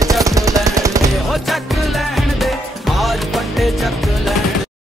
ਚੱਕ ਲੈਣ ਦੇ ਹੋ ਚੱਕ ਲੈਣ ਦੇ। ਆਜ ਪੱਟੇ ਚੱਕ